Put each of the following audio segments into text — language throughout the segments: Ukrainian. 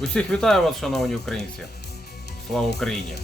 Усіх вітаю вас, шановні українці. Слава Україні!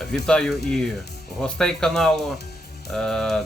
Е, Вітаю і гостей каналу. Е,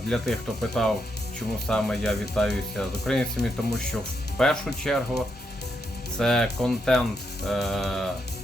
Для тих, хто питав, чому саме я вітаюся з українцями, тому що в першу чергу це контент е,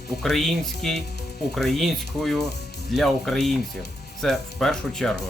український, українською для українців. Це в першу чергу.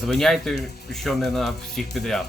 Звиняйте, що не на всіх підряд.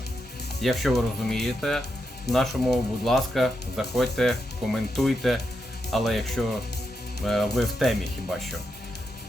Якщо ви розумієте нашу мову, будь ласка, заходьте, коментуйте. Але якщо е, ви в темі хіба що.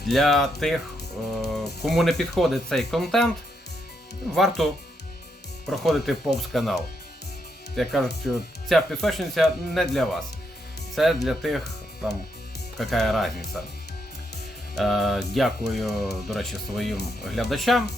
Для тих, е, кому не підходить цей контент, варто проходити повз канал. Як кажуть, ця пісочниця не для вас. Це для тих, там, яка різниця. Е, Дякую, до речі, своїм глядачам,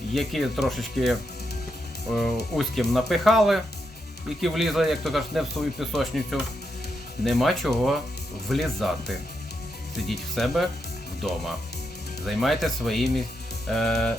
які трошечки е, узьким напихали, які влізли, як то кажуть, не в свою пісочницю. Нема чого влізати. Сидіть в себе вдома. Займайте своїми е,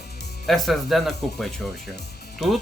SSD накопичувачі. Тут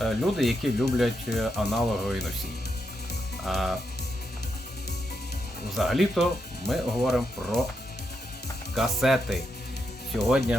е, люди, які люблять е, аналоговий носій. А взагалі-то ми говоримо про касети. Сьогодні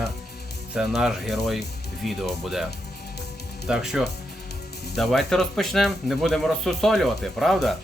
це наш герой відео буде. Так що давайте розпочнемо, не будемо розсусолювати, правда?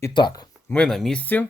І так, ми на місці.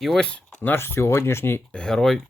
І ось наш сьогоднішній герой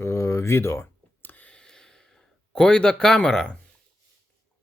е, відео. Койда камера.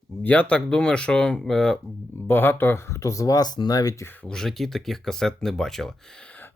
Я так думаю, що е, багато хто з вас навіть в житті таких касет не бачили.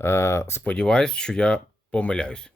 Е, сподіваюсь, що я помиляюсь.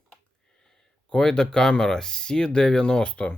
Койда камера C90.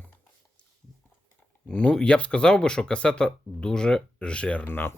Ну, я б сказав би, що касета дуже жирна.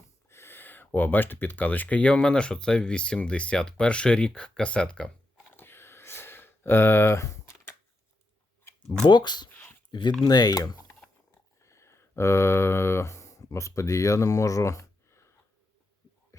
О, бачите, підказочка є у мене, що це 81 рік касетка. Е, бокс від неї. Е, господі, я не можу.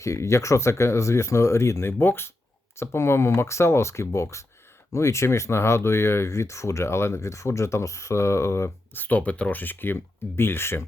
Якщо це, звісно, рідний бокс, це, по-моєму, Макселовський бокс. Ну і чимось нагадує від Fuji, але від Fuji там е, стопи трошечки більші.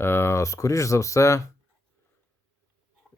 Е, Скоріш за все,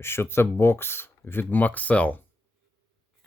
що це бокс від Maxell.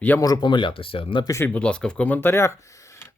Я можу помилятися. Напишіть, будь ласка, в коментарях.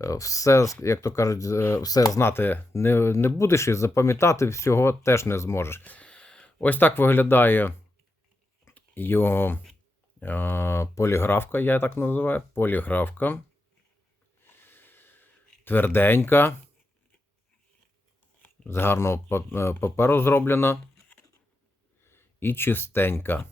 Е, Все, як то кажуть, все знати не, не будеш і запам'ятати всього теж не зможеш. Ось так виглядає його поліграфка, я так називаю. Поліграфка. Тверденька. З гарного е, паперу зроблена. І чистенька.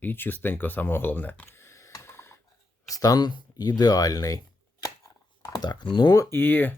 І чистенько, саме головне. Стан ідеальний. Так, ну і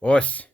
ось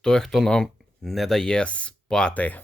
той, хто нам не дає спати.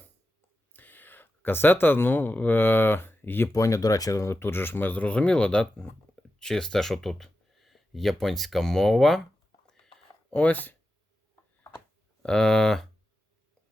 Касета, ну, е, Японія, до речі, тут же ж ми зрозуміли, да? Чисте, що тут японська мова. Ось. Е,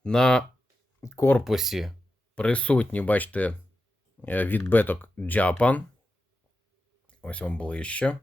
на корпусі присутній, бачите, е, відбиток Japan. Ось вам ближче.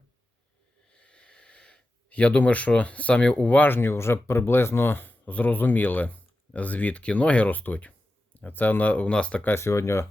Я думаю, що самі уважні вже приблизно зрозуміли, звідки ноги ростуть. Це у нас така сьогодні,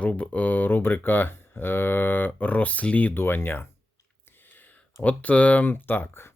руб, е, рубрика е, розслідування. От е, так.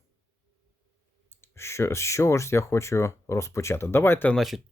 Що, з чого ж я хочу розпочати? Давайте, значить,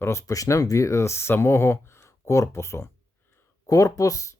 розпочнемо з самого корпусу. Корпус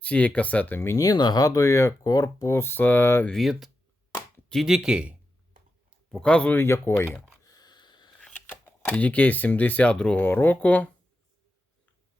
цієї касети мені нагадує корпус від TDK. Показую якої. TDK 72-го року.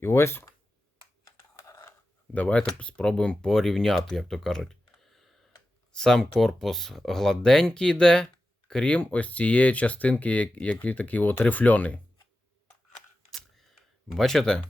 І ось. Давайте спробуємо порівняти, як то кажуть. Сам корпус гладенький йде, крім ось цієї частинки, як- який такий от рифльоний. Бачите?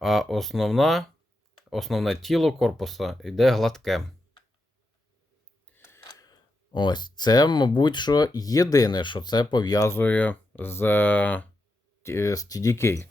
А основна, основне тіло корпуса йде гладке. Ось це, мабуть, що єдине, що це пов'язує з TDK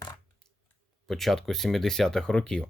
початку 70-х років.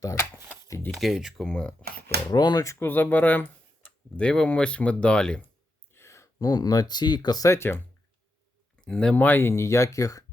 Так, TDK ми в стороночку заберемо. Дивимось ми далі. Ну, на цій касеті немає ніяких,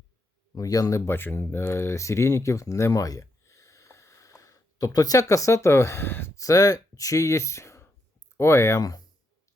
ну я не бачу, е, серійників немає. Тобто ця касета це чиїсь ОМ.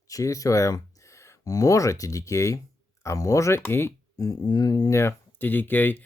Чиїсь ОМ. Може TDK, а може і TDK.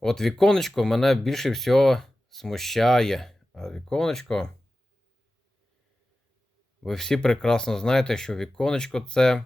От віконечко мене більше всього смущає. А віконечко. Ви всі прекрасно знаєте, що віконечко це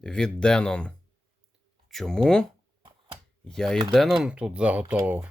від Denon. Чому? Я і Denon тут заготовив.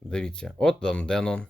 Дивіться, от там Denon.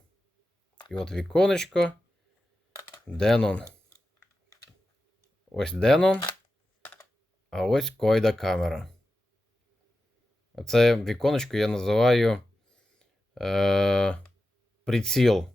І от віконечко. Denon. Ось Denon. А ось койда камера. Це віконечко я називаю е, приціл.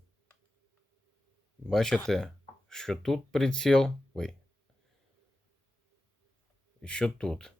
Бачите, що тут приціл. Ой. І що тут?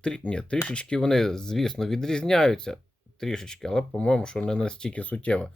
Трі... Ні, трішечки вони, звісно, відрізняються. Трішечки, але, по-моєму, що не настільки суттєво.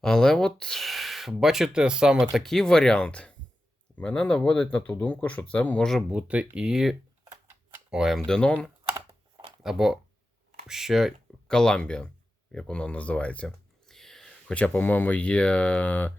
Але от, бачите, саме такий варіант мене наводить на ту думку, що це може бути і Denon, або ще Columbia, як воно називається. Хоча, по-моєму, є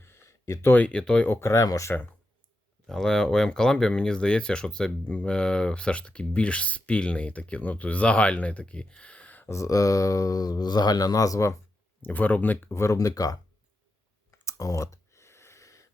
і той, і той окремо ще. Але OM Columbia, мені здається, що це е, все ж таки більш спільний, такий, ну, тобто загальний такий, е, загальна назва виробник, виробника. От.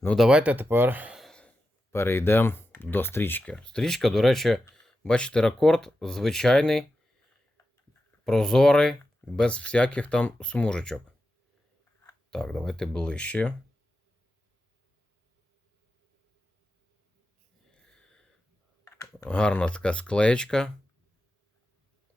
Ну, давайте тепер перейдемо до стрічки. Стрічка, до речі, бачите, рекорд звичайний, прозорий, без всяких там смужечок. Так, давайте ближче. Гарна така склеєчка.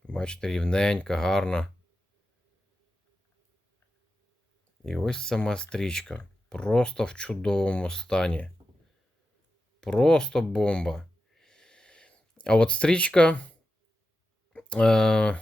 Бачите, рівненька, гарна. І ось сама стрічка. Просто в чудовому стані. Просто бомба. А от стрічка е,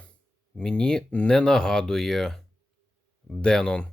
мені не нагадує Denon.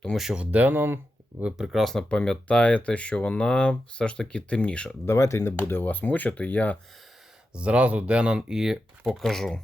Тому що в Denon, ви прекрасно пам'ятаєте, що вона все ж таки темніша. Давайте не буде вас мучити. Я зразу Denon і покажу.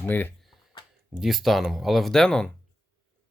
Ми дістанемо. Але в Denon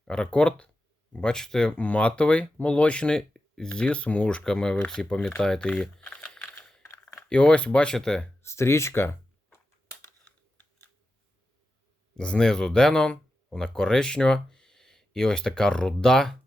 рекорд, бачите, матовий молочний зі смужками. Ви всі пам'ятаєте її. І ось, бачите, стрічка. Знизу Denon, вона коричнева. І ось така руда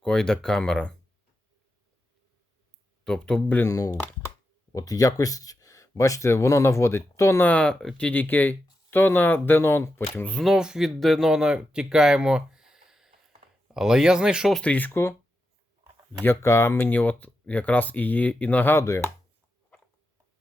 койда камера. Тобто, блін, ну, от якось, бачите, воно наводить то на TDK, то на Denon, потім знов від Denon тікаємо. Але я знайшов стрічку, яка мені от якраз її і нагадує.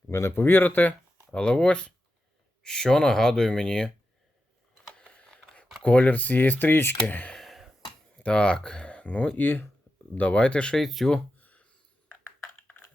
Ви не повірите, але ось що нагадує мені колір цієї стрічки. Так, ну і давайте ще й цю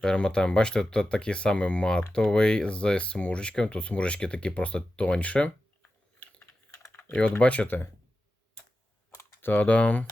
перемотаємо. Бачите, тут такий самий матовий з смужечками. Тут смужечки такі просто тоньше. І от бачите. Та-дам.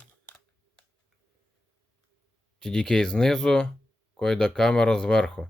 TDK знизу, койда камера зверху.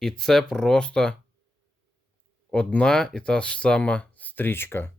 І це просто одна і та ж сама стрічка.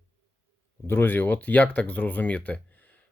Друзі, от як так зрозуміти?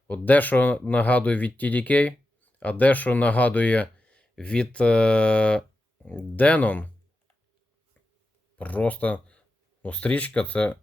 От дещо нагадує від TDK, а дещо нагадує від е, Denon. Просто ну, стрічка це.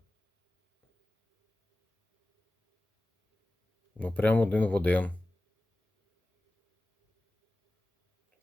Ну, прям один в один.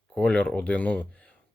Колір один. Ну,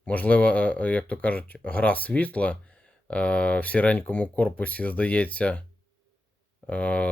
можливо, е, е, як то кажуть, гра світла. Е, В сіренькому корпусі, здається,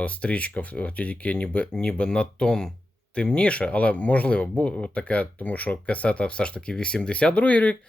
стрічка в ніби, ніби на тон темніше, але можливо, бу- таке, тому що касета все ж таки 82 рік,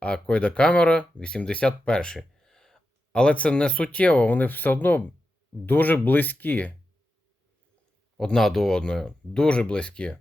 а койда камера 81. Але це не суттєво, вони все одно дуже близькі одна до одної. Дуже близькі.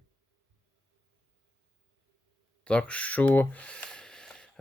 Так що,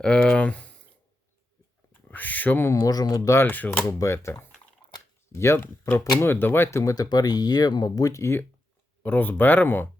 е, що ми можемо далі зробити? Я пропоную, давайте ми тепер її, мабуть, і розберемо.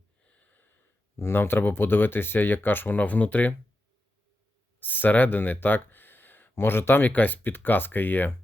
Нам треба подивитися, яка ж вона внутрі. Зсередини, так? Може, там якась підказка є.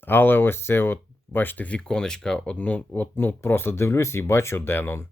Але ось це, от, бачите, віконечка, одну, от, ну, просто дивлюсь і бачу Denon.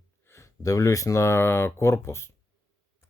Дивлюсь на корпус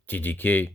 TDK.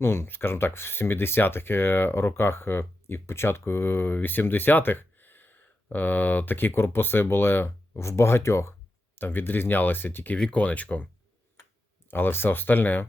Ну, скажімо так, в 70-х е, роках е, і в початку е, 80-х е, такі корпуси були в багатьох. Там відрізнялися тільки віконечком. Але все остальне.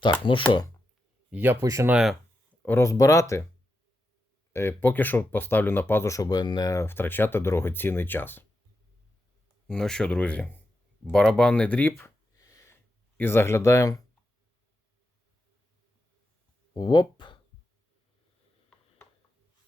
Так, ну що, я починаю розбирати. Поки що поставлю на пазу, щоб не втрачати дорогоцінний час. Ну що, друзі, барабанний дріб. І заглядаємо. Воп.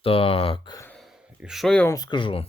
Так. І що я вам скажу?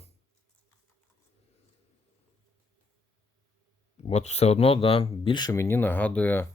От все одно, да, більше мені нагадує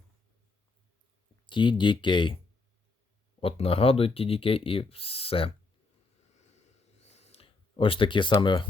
TDK. От нагадує TDK і все. Ось такі саме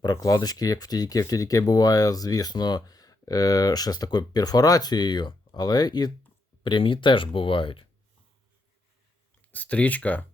прокладочки, як в TDK. В TDK буває, звісно, е, ще з такою перфорацією, але і прямі теж бувають. Стрічка.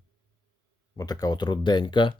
Отака от руденька.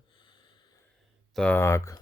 Так.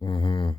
Угу.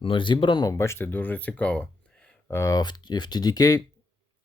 Ну, зібрано, бачите, дуже цікаво. Е, В, TDK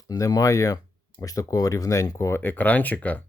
немає ось такого рівненького екранчика.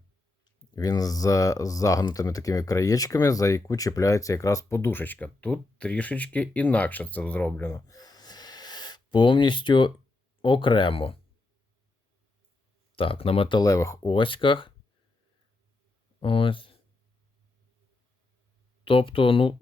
Він з загнутими такими краєчками, за яку чіпляється якраз подушечка. Тут трішечки інакше це зроблено. Повністю окремо. Так, на металевих оськах. Ось. Тобто, ну,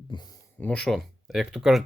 ну що, як то кажуть,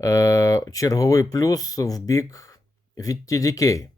е, черговий плюс в бік від TDK.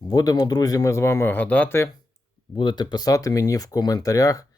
Будемо, друзі, ми з вами гадати. Будете писати мені в коментарях,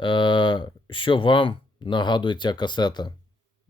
е, що вам нагадує ця касета.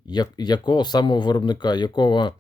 Як, якого самого виробника, якого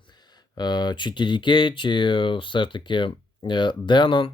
чи TDK, чи е, Denon.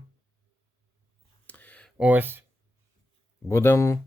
Ось. Будемо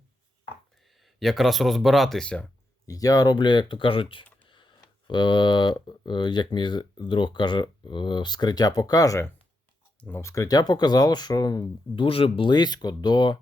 якраз розбиратися. Я роблю, як то кажуть, е, е, як мій друг каже, е, вскриття покаже. Ну, вскриття показало, що дуже близько до,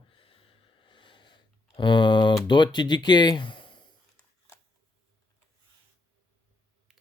е, до TDK.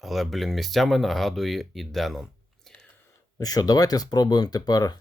Але, блін, місцями нагадує і Denon. Ну що, давайте спробуємо тепер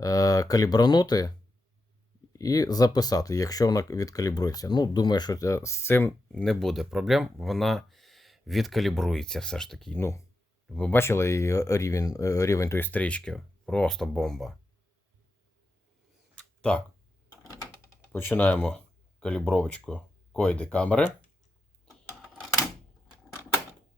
е, калібранути і записати, якщо вона відкалібрується. Ну, думаю, що е, з цим не буде проблем. Вона відкалібрується все ж таки. Ну, ви бачили її рівень, е, рівень тої стрічки? Просто бомба. Так. Починаємо калібровочку койди камери.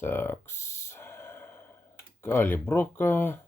Так. Калібровка.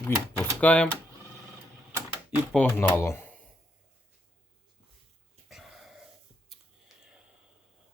Відпускаємо. І погнало.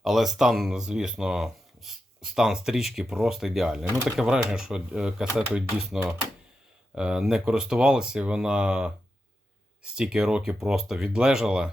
Але стан, звісно, стан стрічки просто ідеальний. Ну, таке враження, що е, касетою дійсно е, не користувалися, вона стільки років просто відлежала.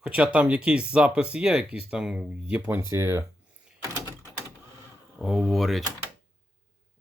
Хоча там якийсь запис є, якісь там японці говорять.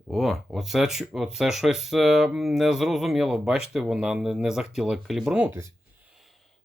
О, оце, оце щось е, незрозуміло. Бачите, вона не, не захотіла калібрнутись.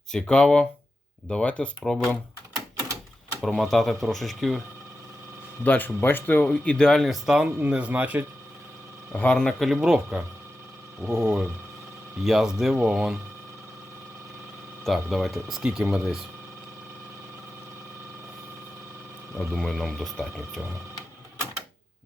Цікаво. Давайте спробуємо промотати трошечки далі. Бачите, ідеальний стан не значить гарна калібровка. Ой, я здивован. Так, давайте. Скільки ми десь? Я думаю, нам достатньо цього.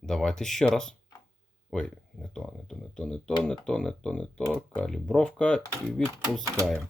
Давайте ще раз. Ой, не то, не то, не то, не то, не то, не то, не то. Калібровка і відпускаємо.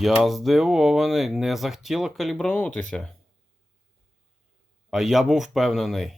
Я здивований, не захотіло калібранутися. А я був впевнений.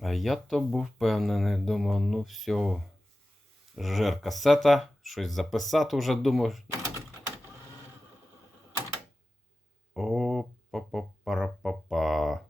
А я то був впевнений, думав, ну все. Жир касета, щось записати вже думав. О, па па пара па па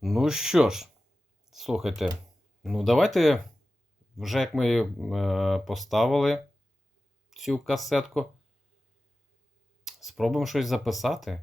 Ну що ж, слухайте, Ну, давайте, вже як ми е, поставили цю касетку, спробуємо щось записати.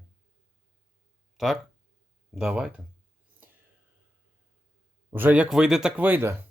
Так? Давайте. Вже як вийде, так вийде.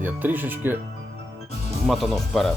Я трішечки матану вперед.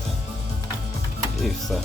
І все.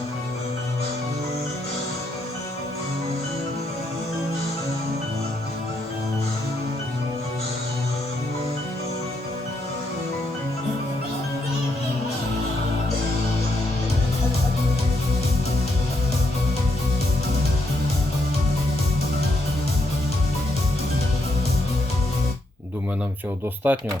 Цього достатньо.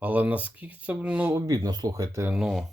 Але наскільки це ну, обідно, слухайте, ну.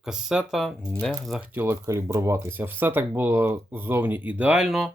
Касета не захотіла калібруватися. Все так було зовні ідеально,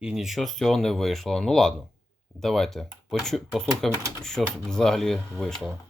і нічого з цього не вийшло. Ну ладно, давайте послухаємо, що взагалі вийшло.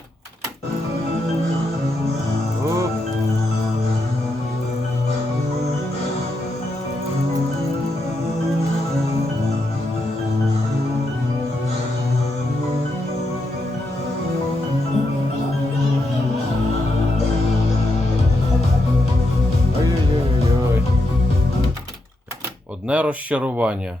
Розчарування.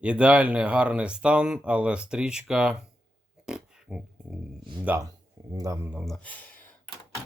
Ідеальний гарний стан, але стрічка. Да. Да, да, да.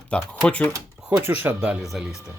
Так, хочу, хочу ще далі залізти.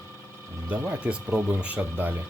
Давайте спробуємо ще далі.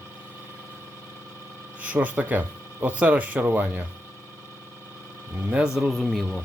Що ж таке? Оце розчарування. Незрозуміло.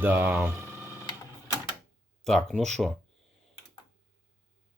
Да. Так, ну що?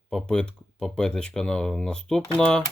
Попит, попиточка на, наступна.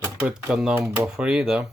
Попитка number 3, да?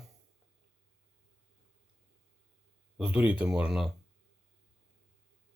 Здуріти можна.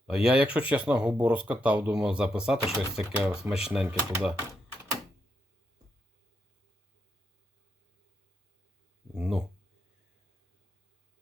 А я, якщо чесно, губу розкатав, думав записати щось таке смачненьке туди. Ну.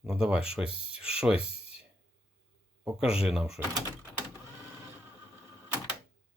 Ну давай щось, щось. Покажи нам щось.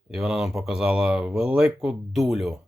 І вона нам показала велику дулю.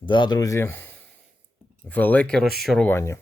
Да, друзі. Велике розчарування.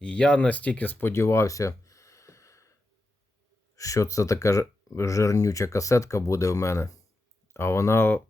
Я настільки сподівався, що це така жирнюча касетка буде в мене. А вона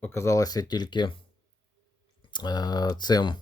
оказалася тільки е, цим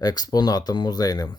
експонатом музейним.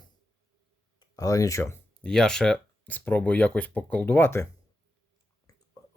Але нічого. Я ще спробую якось поколдувати.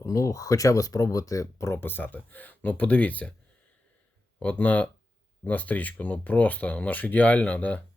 Ну, хоча б спробувати прописати. Ну, подивіться. От на, на стрічку, ну просто, вона ж ідеальна, да?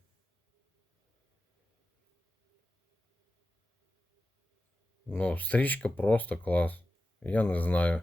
Ну, стрічка просто клас. Я не знаю.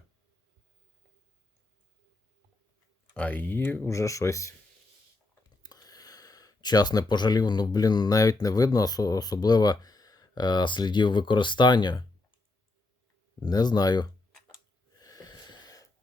А її вже щось. Час не пожалів. Ну, блін, навіть не видно, особливо е, слідів використання. Не знаю.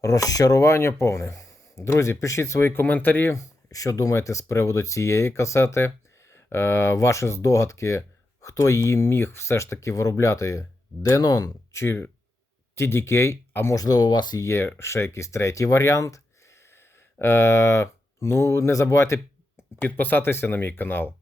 Розчарування повне. Друзі, пишіть свої коментарі, що думаєте з приводу цієї касети. Е, ваші здогадки, хто її міг все ж таки виробляти Denon чи TDK, а можливо, у вас є ще якийсь третій варіант. Е, ну, не забувайте підписатися на мій канал.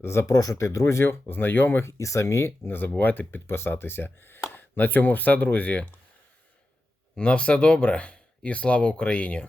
Запрошуйте друзів, знайомих і самі не забувайте підписатися. На цьому все, друзі. На все добре і слава Україні!